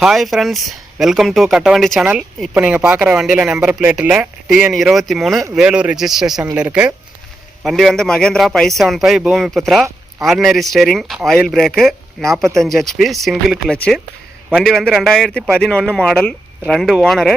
Hi friends welcome to Kattavandi channel இப்போ நீங்கள் பார்க்குற வண்டியில் நம்பர் பிளேட்டில் டிஎன் இருபத்தி மூணு வேலூர் ரிஜிஸ்ட்ரேஷனில் இருக்குது வண்டி வந்து Mahindra five seven five Bhoomiputra ordinary steering oil brake நாற்பத்தஞ்சு ஹெச்பி சிங்கிள் கிளச்சு வண்டி வந்து ரெண்டாயிரத்தி பதினொன்று மாடல் ரெண்டு ஓனரு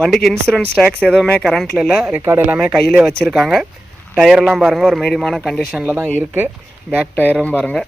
வண்டிக்கு இன்சூரன்ஸ் டேக்ஸ் எதுவுமே கரண்ட்டில் இல்லை. ரெக்கார்டு எல்லாமே கையிலே வச்சுருக்காங்க. டயரெல்லாம் பாருங்கள் ஒரு மீடியமான கண்டிஷனில் தான் இருக்குது பேக் டயரும் பாருங்கள்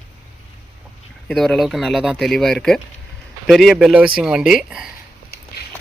இது ஓரளவுக்கு நல்லா தான் தெளிவாக இருக்குது பெரிய பெல் ஹவுசிங் வண்டி.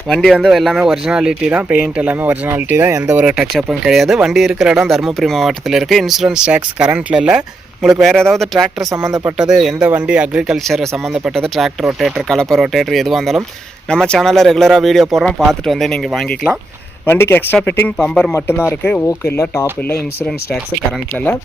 வண்டி வந்து எல்லாமே ஒரிஜினாலிட்டி தான் பெயிண்ட் எல்லாமே ஒரிஜினாலிட்டி தான் எந்த ஒரு டச்சப்பும் கிடையாது. வண்டி இருக்கிற இடம் தருமபுரி மாவட்டத்தில் இருக்குது இன்சூரன்ஸ் டேக்ஸ் கரண்ட்டில் இல்லை. உங்களுக்கு வேறு ஏதாவது டிராக்டர் சம்மந்தப்பட்டது எந்த வண்டி அக்ரிகல்ச்சர் சம்மந்தப்பட்டது டிராக்டர் ரொட்டேட்டர் கலப்பர் ரொட்டேட்டர் எதுவாக இருந்தாலும் நம்ம சேனலில் ரெகுலராக வீடியோ போடுறோம். பார்த்துட்டு வந்து நீங்கள் வாங்கிக்கலாம். வண்டிக்கு எக்ஸ்ட்ரா ஃபிட்டிங் பம்பர் மட்டும்தான் இருக்குது ஊக்கு இல்லை டாப் இல்லை இன்சூரன்ஸ் டேக்ஸ் கரண்ட்டில் இல்லை.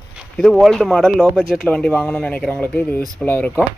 இது ஓல்டு மாடல் லோ பட்ஜெட்டில் வண்டி வாங்கணும்னு நினைக்கிறவங்களுக்கு இது யூஸ்ஃபுல்லாக இருக்கும்.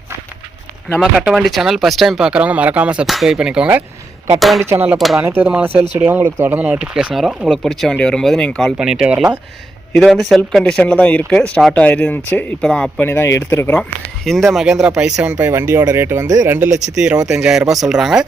நம்ம கட்டவண்டி சேனல் ஃபஸ்ட் டைம் பார்க்குறவங்க மறக்காமல் சப்ஸ்கிரைப் பண்ணிக்கோங்க. கட்டவண்டி சேனலில் போடுற அனைத்து விதமான சேல்ஸ் வீடியோ உங்களுக்கு தொடர்ந்து நோட்டிஃபிகேஷன் வரும். உங்களுக்கு பிடிச்ச வண்டி வரும்போது நீங்கள் கால் பண்ணிகிட்டே வரலாம். இது வந்து செல்ஃப் கண்டிஷனில் தான் இருக்குது ஸ்டார்ட் ஆகிருந்துச்சு இப்போ தான் அப் பண்ணி தான் எடுத்துருக்குறோம். இந்த மகேந்திரா ஃபைவ் செவன் ஃபைவ் வண்டியோட ரேட்டு வந்து ரெண்டு லட்சத்தி இருபத்தஞ்சாயிரரூபா சொல்கிறாங்க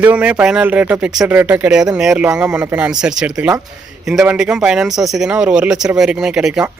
இதுவுமே ஃபைனல் ரேட்டோ ஃபிக்ஸட் ரேட்டோ கிடையாது. நேரில் வாங்க முன்னப்பின அனுசரித்து எடுத்துக்கலாம். இந்த வண்டிக்கும் ஃபைனான்ஸ் வசதினா ஒரு ஒரு லட்ச ரூபாய் வரைக்குமே கிடைக்கும்.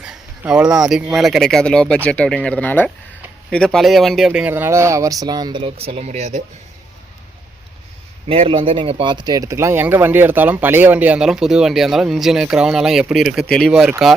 அவ்வளோதான் அதுக்கு மேலே கிடைக்காது. லோ பட்ஜெட் அப்படிங்கிறதுனால. இது பழைய வண்டி அப்படிங்கிறதுனால அவர்ஸ்லாம் அந்தளவுக்கு சொல்ல முடியாது. நேரில் வந்து நீங்கள் பார்த்துட்டு எடுத்துக்கலாம். எங்கே வண்டி எடுத்தாலும் பழைய வண்டியாக இருந்தாலும் புது வண்டியாக இருந்தாலும் இன்ஜினு க்ரௌன் எல்லாம் எப்படி இருக்குது தெளிவாக இருக்கா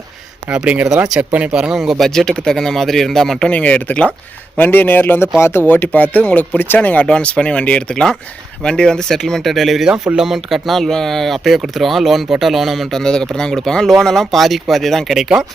அப்படிங்கிறதெல்லாம் செக் பண்ணி பாருங்கள் உங்கள் பட்ஜெட்டுக்கு தகுந்த மாதிரி இருந்தால் மட்டும் நீங்கள் எடுத்துக்கலாம். வண்டியை நேரில் வந்து பார்த்து ஓட்டி பார்த்து உங்களுக்கு பிடிச்சா நீங்கள் அட்வான்ஸ் பண்ணி வண்டி எடுத்துக்கலாம். வண்டி வந்து செட்டில்மெண்ட் டெலிவரி தான். ஃபுல் அமௌண்ட் கட்டினா அப்பயே கொடுத்துருவாங்க. லோன் போட்டால் லோன் அமௌண்ட் வந்ததுக்கப்புறம் தான் கொடுப்பாங்க. லோனெல்லாம் பாதிக்கு பாதி தான் கிடைக்கும்.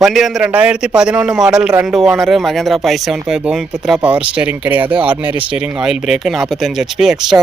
வண்டி வந்து ரெண்டாயிரத்தி பதினொன்று மாடல் ரெண்டு owner Mahindra five seven five Bhoomiputra power steering கிடையாது. ஆர்டினரி ஸ்டேரிங் ஆயில் பிரேக்கு நாற்பத்தஞ்சு ஹெச்பி எக்ஸ்ட்ரா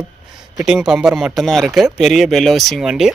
ஃபிட்டிங் பம்பர் மட்டும்தான் இருக்குது பெரிய பெல் ஹவுசிங் வண்டி.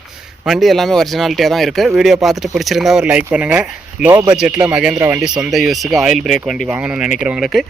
வண்டி எல்லாமே ஒரிஜினாலிட்டியாக தான் இருக்குது வீடியோ பார்த்துட்டு பிடிச்சிருந்தா ஒரு லைக் பண்ணுங்கள் லோ பட்ஜெட்டில் மகேந்திரா வண்டி சொந்த யூஸுக்கு ஆயில் பிரேக் வண்டி வாங்கணும்னு நினைக்கிறவங்களுக்கு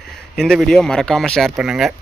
இந்த வீடியோ மறக்காமல் ஷேர் பண்ணுங்கள்